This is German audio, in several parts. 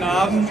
guten Abend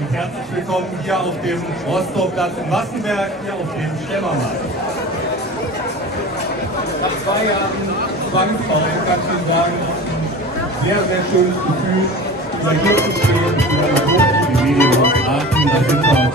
und herzlich willkommen hier auf dem Rostockplatz in Wassenberg, hier auf dem Schlemmermarkt. Nach zwei Jahren Zwangspause kann ich Ihnen sagen, ein sehr, sehr schönes Gefühl, über hier zu stehen, über das hochgute Medienhaus Aachen, da sind wir auch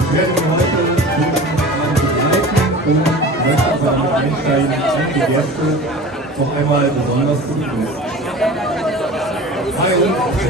Ich werde Sie heute begleiten und möchte aber damit einsteigen, einige Gäste noch einmal besonders zu begrüßen. Bei uns heute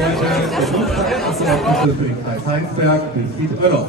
der Bundesverkehrsabgeordnete für den Kreis Heinsberg, Wilfried Oelloff.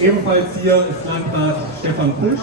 Ebenfalls hier ist Landrat Stefan Pusch.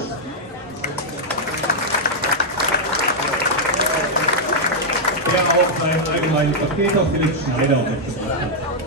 Der auch seinen allgemeinen Vertreter Philipp Schneider mitgebracht hat.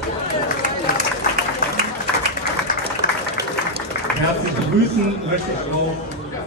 Herzlich begrüßen möchte ich auch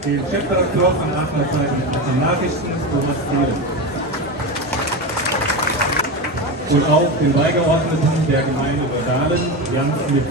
den Chefredakteur von Aachener Zeitung Nachrichten, Thomas Thielen. Und auch den Beigeordneten der Gemeinde Berdalen, Jan Smith.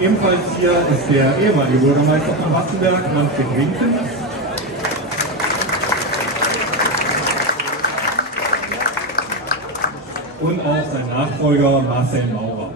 Ebenfalls hier ist der ehemalige Bürgermeister von Wassenberg, Manfred Winken. Und auch sein Nachfolger Marcel Maurer.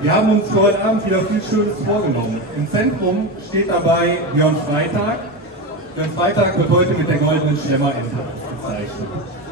Wir haben uns für heute Abend wieder viel Schönes vorgenommen. Im Zentrum steht dabei Björn Freitag. Björn Freitag wird heute mit der goldenen Schlemmerente bezeichnet.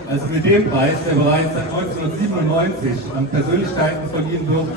Also mit dem Preis, der bereits seit 1997 an Persönlichkeiten verliehen wird,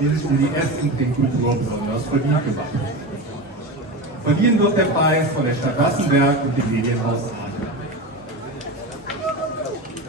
die sich um die Essen-Kultur besonders verdient gemacht haben. Verliehen wird der Preis von der Stadt Wassenberg und dem Medienhaus Aachen.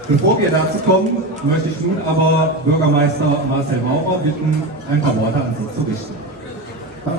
Bevor wir dazu kommen, möchte ich nun aber Bürgermeister Marcel Maurer bitten, ein paar Worte an Sie zu richten.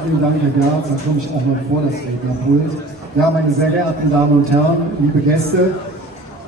Vielen Dank, Herr Gerz. Dann komme ich auch mal vor das Rednerpult. Ja, meine sehr geehrten Damen und Herren, liebe Gäste,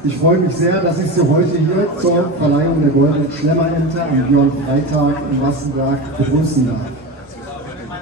ich freue mich sehr, dass ich Sie heute hier zur Verleihung der Goldenen Schlemmerente am Björn Freitag in Wassenberg begrüßen darf.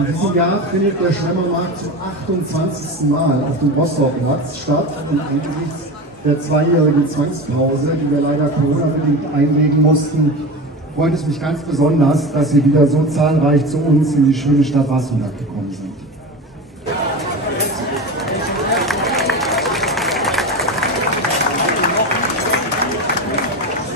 In diesem Jahr findet der Schlemmermarkt zum 28. Mal auf dem Rostockplatz statt und angesichts der zweijährigen Zwangspause, die wir leider Corona-bedingt einlegen mussten, freut es mich ganz besonders, dass Sie wieder so zahlreich zu uns in die schöne Stadt Wassenberg gekommen sind.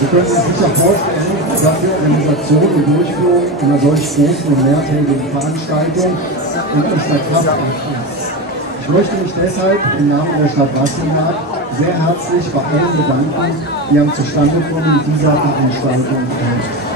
Sie können sich sicher vorstellen, die Organisation und Durchführung einer solch großen und mehrtägigen Veranstaltung in unserer Kraft ist. Ich möchte mich deshalb im Namen der Stadt Wassenberg sehr herzlich bei allen bedanken, die am Zustandekommen dieser Veranstaltung helfen.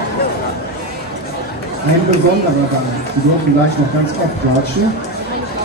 Ein besonderer Dank, Sie dürfen gleich noch ganz oft klatschen,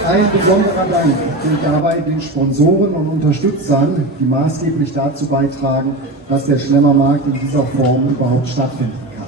ein besonderer Dank gilt dabei den Sponsoren und Unterstützern, die maßgeblich dazu beitragen, dass der Schlemmermarkt in dieser Form überhaupt stattfinden kann.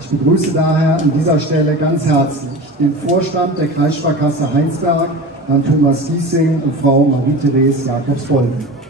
Ich begrüße daher an dieser Stelle ganz herzlich den Vorstand der Kreissparkasse Heinsberg, Herrn Thomas Giesing und Frau Marie-Therese Jakobs-Bolden.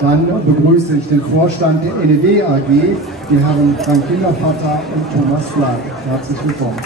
Dann begrüße ich den Vorstand der NEW AG, die Herren Frank Kindervater und Thomas Flag. Herzlich willkommen.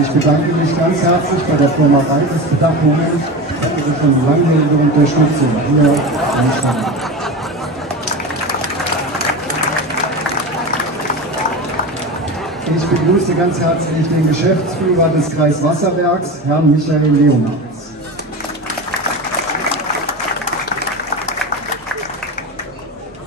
Ich bedanke mich ganz herzlich bei der Firma Reites Bedachungen für ihre schon langjährige Unterstützung hier am Stand. Ich begrüße ganz herzlich den Geschäftsführer des Kreis Wasserwerks, Herrn Michael Leonards.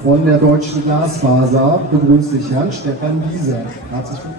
Von der Deutschen Glasfaser begrüße ich Herrn Stefan Wiese. Herzlich willkommen.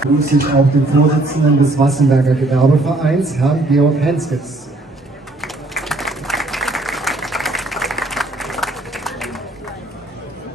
Begrüße ich auch den Vorsitzenden des Wassenberger Gewerbevereins, Herrn Georg Henskes.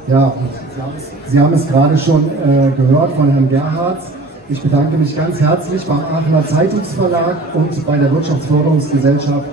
Ja, und Sie haben es, Sie haben es gerade schon äh, gehört von Herrn Gerhardt. Ich bedanke mich ganz herzlich beim Aachener Zeitungsverlag und bei der Wirtschaftsförderungsgesellschaft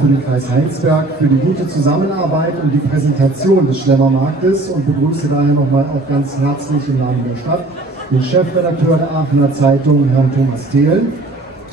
für den Kreis Heinsberg für die gute Zusammenarbeit und die Präsentation des Schlemmermarktes und begrüße daher nochmal auch ganz herzlich im Namen der Stadt den Chefredakteur der Aachener Zeitung, Herrn Thomas Thelen,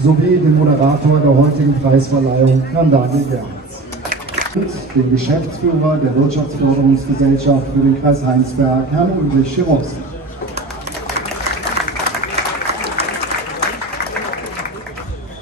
sowie den Moderator der heutigen Preisverleihung, Herrn Daniel Gerhardt. den Geschäftsführer der Wirtschaftsförderungsgesellschaft für den Kreis Heinsberg, Herrn Ulrich Schirowski.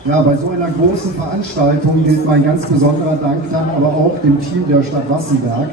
Ja, bei so einer großen Veranstaltung gilt mein ganz besonderer Dank dann aber auch dem Team der Stadt Wassenberg,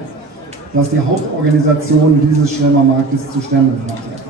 das die Hauptorganisation dieses Schlemmermarktes zu stemmen hatte.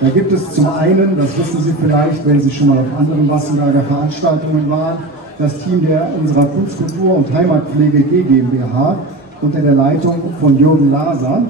Da gibt es zum einen, das wissen Sie vielleicht, wenn Sie schon mal auf anderen Wassenberger Veranstaltungen waren, das Team der unserer Kunstkultur und Heimatpflege GmbH unter der Leitung von Jürgen Laser,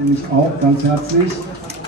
den ich auch ganz herzlich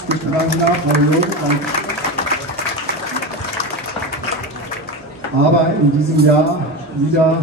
begrüßen darf. Hallo aber in diesem Jahr wieder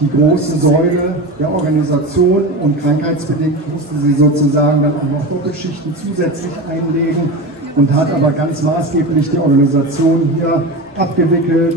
die große Säule der Organisation und krankheitsbedingt musste sie sozusagen dann auch noch Doppelschichten zusätzlich einlegen und hat aber ganz maßgeblich die Organisation hier abgewickelt.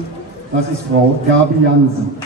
Das ist Frau Gabi Jansen.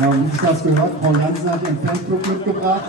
Ja, und wie ich das gehört, Frau Jansen hat ihren Fanclub mitgebracht.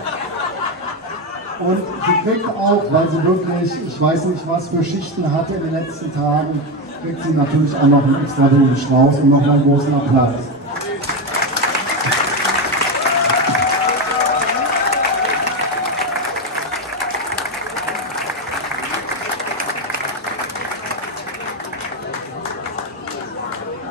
Und sie kriegt auch, weil sie wirklich, ich weiß nicht, was für Schichten hatte in den letzten Tagen, kriegt sie natürlich auch noch einen extra Blumenstrauß und nochmal einen großen Applaus.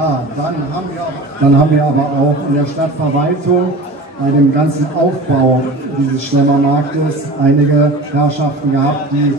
Ja, dann haben, wir, dann haben wir aber auch in der Stadtverwaltung bei dem ganzen Aufbau dieses Schlemmermarktes einige Herrschaften gehabt, die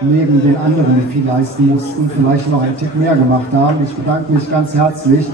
neben den anderen, die viel leisten mussten, vielleicht noch einen Tick mehr gemacht haben. Ich bedanke mich ganz herzlich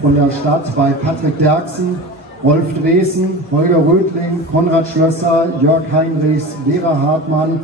von der Stadt bei Patrick Derksen, Rolf Dresen, Holger Rödling, Konrad Schlösser, Jörg Heinrichs, Vera Hartmann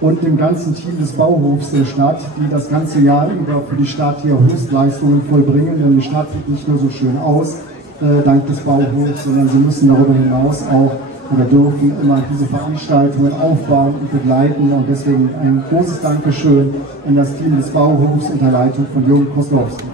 und dem ganzen Team des Bauhofs der Stadt, die das ganze Jahr über für die Stadt hier Höchstleistungen vollbringen. Denn die Stadt sieht nicht nur so schön aus, äh, dank des Bauhofs, sondern sie müssen darüber hinaus auch oder dürfen immer diese Veranstaltungen aufbauen und begleiten. Und deswegen ein großes Dankeschön an das Team des Bauhofs unter Leitung von Jürgen Koslowski.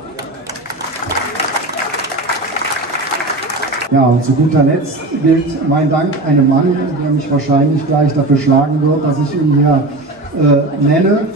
Ja, und zu guter Letzt gilt mein Dank einem Mann, der mich wahrscheinlich gleich dafür schlagen wird, dass ich ihn hier äh, nenne.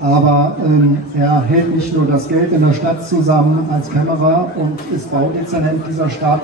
Aber ähm, er hält nicht nur das Geld in der Stadt zusammen als Kämmerer und ist Baudezernent dieser Stadt.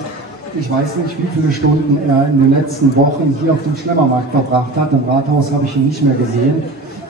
Ich weiß nicht, wie viele Stunden er in den letzten Wochen hier auf dem Schlemmermarkt verbracht hat. Im Rathaus habe ich ihn nicht mehr gesehen.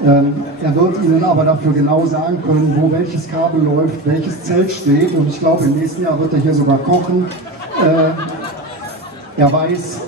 Ähm, er wird Ihnen aber dafür genau sagen können, wo welches Kabel läuft, welches Zelt steht. Und ich glaube, im nächsten Jahr wird er hier sogar kochen. Äh, er weiß,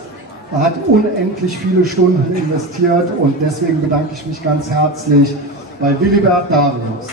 er hat unendlich viele Stunden investiert und deswegen bedanke ich mich ganz herzlich bei Willibert Darius.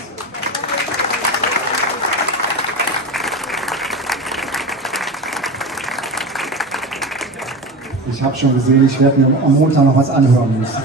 Ich habe schon gesehen, ich werde mir am Montag noch was anhören müssen.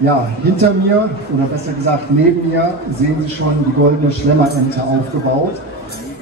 Ja, hinter mir, oder besser gesagt neben mir, sehen Sie schon die goldene Schlemmerente aufgebaut.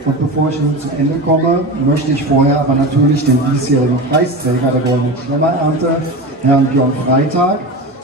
Und bevor ich nun zum Ende komme, möchte ich vorher aber natürlich den diesjährigen Preisträger der Goldenen Schlemmerernte, Herrn Björn Freitag,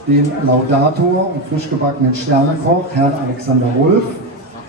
den Laudator und frisch gebackenen Sternekoch, Herrn Alexander Wolf,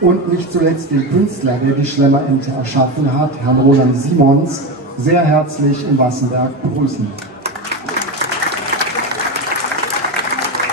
und nicht zuletzt den Künstler, der die Schlemmerente erschaffen hat, Herrn Roland Simons, sehr herzlich in Wassenberg begrüßen.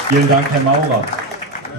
Vielen Dank, Herr Maurer.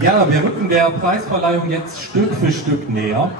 Ja, wir rücken der Preisverleihung jetzt Stück für Stück näher.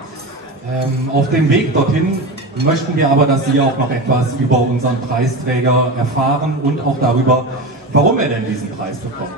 Ähm, auf dem Weg dorthin möchten wir aber, dass Sie auch noch etwas über unseren Preisträger erfahren und auch darüber, warum er denn diesen Preis bekommt.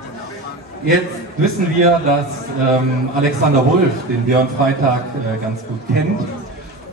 Jetzt wissen wir, dass ähm, Alexander Wolf den Björn Freitag äh, ganz gut kennt.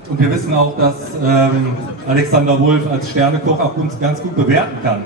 Und wir wissen auch, dass ähm, Alexander Wolf als Sternekoch auch uns ganz gut bewerten kann,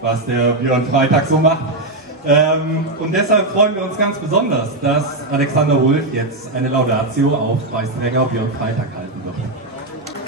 was der Björn Freitag so macht. Ähm, und deshalb freuen wir uns ganz besonders, dass Alexander Wolf jetzt eine Laudatio auf Preisträger Björn Freitag halten wird.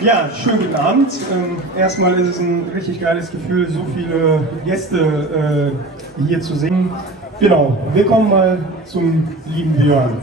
Ja, schönen guten Abend. Ähm, erstmal ist es ein richtig geiles Gefühl, so viele Gäste äh, hier zu sehen. Genau, wir kommen mal zum lieben Björn.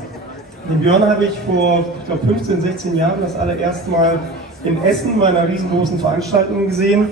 Den Björn habe ich vor, ich glaube, 15, 16 Jahren das allererste Mal in Essen bei einer riesengroßen Veranstaltung gesehen.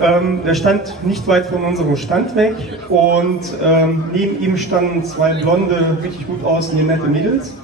Ähm, der stand nicht weit von unserem Stand weg und ähm, neben ihm standen zwei blonde, richtig gut aussehende, nette Mädels.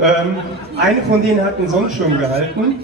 Ähm, eine von denen hat einen Sonnenschirm gehalten.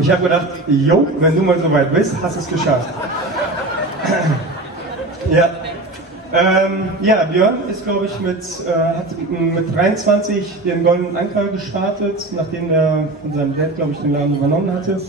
Ich habe gedacht, jo, wenn du mal so weit bist, hast du es geschafft. ja, Ähm, ja, Björn ist, glaube ich, mit, äh, hat mit 23 den Goldenen Anker gestartet, nachdem er von seinem Dad, glaube ich, den Laden übernommen hatte.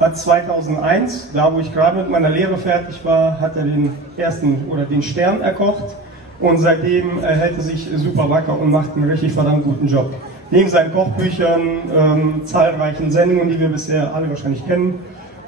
Hat 2001, da wo ich gerade mit meiner Lehre fertig war, hat er den ersten oder den Stern erkocht und seitdem äh, hält er sich super wacker und macht einen richtig verdammt guten Job. Neben seinen Kochbüchern, ähm, zahlreichen Sendungen, die wir bisher alle wahrscheinlich kennen,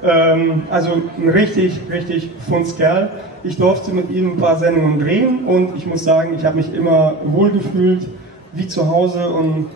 ähm, also ein richtig, richtig Fundskerl. Ich durfte mit ihm ein paar Sendungen drehen und ich muss sagen, ich habe mich immer wohlgefühlt, wie zu Hause und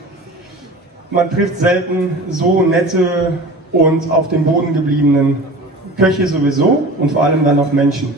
man trifft selten so nette und auf dem Boden gebliebenen Köche sowieso und vor allem dann auch Menschen.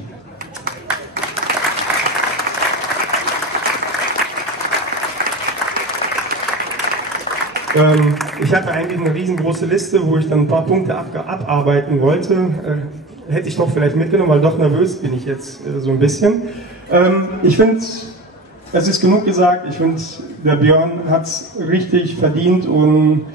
Ähm, ich hatte eigentlich eine riesengroße Liste, wo ich dann ein paar Punkte ab abarbeiten wollte. Äh, hätte ich doch vielleicht mitgenommen, weil doch nervös bin ich jetzt äh, so ein bisschen. Ähm, ich finde, es ist genug gesagt. Ich finde, der Björn hat es richtig verdient und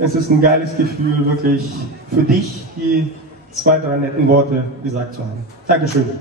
es ist ein geiles Gefühl, wirklich für dich die zwei, drei netten Worte gesagt zu haben. Dankeschön.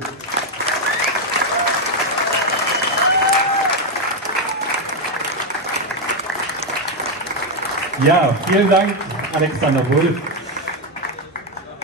Ja, vielen Dank, Alexander Wulff.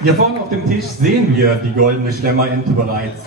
Hier vorne auf dem Tisch sehen wir die goldene Schlemmerente bereits.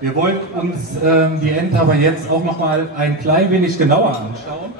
Wir wollen uns ähm, die Ente aber jetzt auch noch mal ein klein wenig genauer anschauen.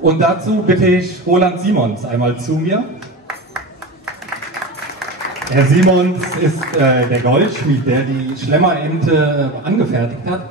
Und dazu bitte ich Roland Simons einmal zu mir. Herr Simons ist äh, der Goldschmied, der die Schlemmerente äh, angefertigt hat.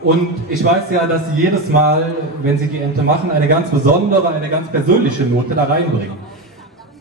Und ich weiß ja, dass Sie jedes Mal, wenn Sie die Ente machen, eine ganz besondere, eine ganz persönliche Note da reinbringen.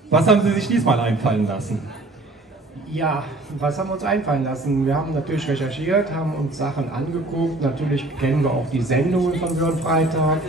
Was haben Sie sich diesmal einfallen lassen? Ja, was haben wir uns einfallen lassen? Wir haben natürlich recherchiert, haben uns Sachen angeguckt. Natürlich kennen wir auch die Sendungen von Björn Freitag.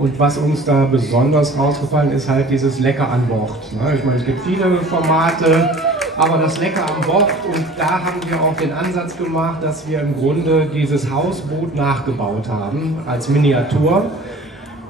Und was uns da besonders rausgefallen ist, halt dieses Lecker an Bord. Ne? Ich meine, es gibt viele Formate, aber das Lecker an Bord und da haben wir auch den Ansatz gemacht, dass wir im Grunde dieses Hausboot nachgebaut haben als Miniatur.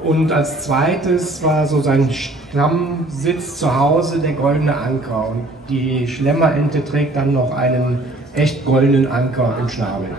Und als zweites war so sein Stammsitz zu Hause der goldene Anker. Und die Schlemmerente trägt dann noch einen echt goldenen Anker im Schnabel.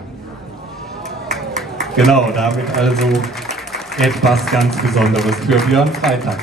Genau, damit also etwas ganz Besonderes für Björn Freitag.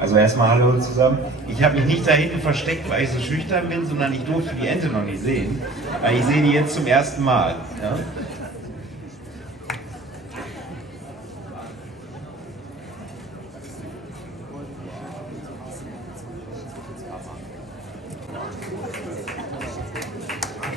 Also erstmal Hallo zusammen. Ich habe mich nicht da hinten versteckt, weil ich so schüchtern bin, sondern ich durfte die Ente noch nicht sehen. Weil ich sehe die jetzt zum ersten Mal. Ja?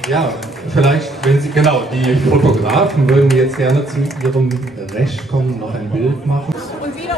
Ja, vielleicht, wenn Sie, genau, die Fotografen würden jetzt gerne zu Ihrem Recht kommen, noch ein Bild machen. Und wieder.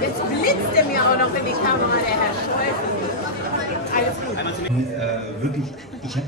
Jetzt blitzt er mir auch noch in die Kamera, der Herr Stolz. Alles gut. Äh, wirklich, ich habe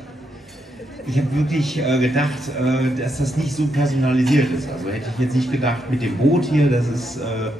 ich hab wirklich äh, gedacht, äh, dass das nicht so personalisiert ist. Also hätte ich jetzt nicht gedacht, mit dem Boot hier, das ist äh,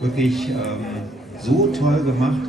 wirklich ähm, so toll gemacht.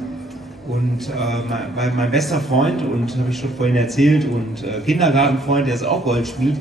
Und äh, mein, mein, mein, bester Freund, und habe ich schon vorhin erzählt, und äh, Kindergartenfreund, der ist auch Goldschmied,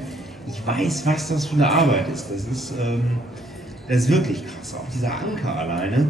ich weiß, was das für eine Arbeit ist. Das ist, ähm, das ist wirklich krass. Auch dieser Anker alleine,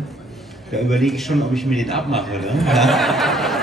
da überlege ich schon, ob ich mir den abmache. Ne?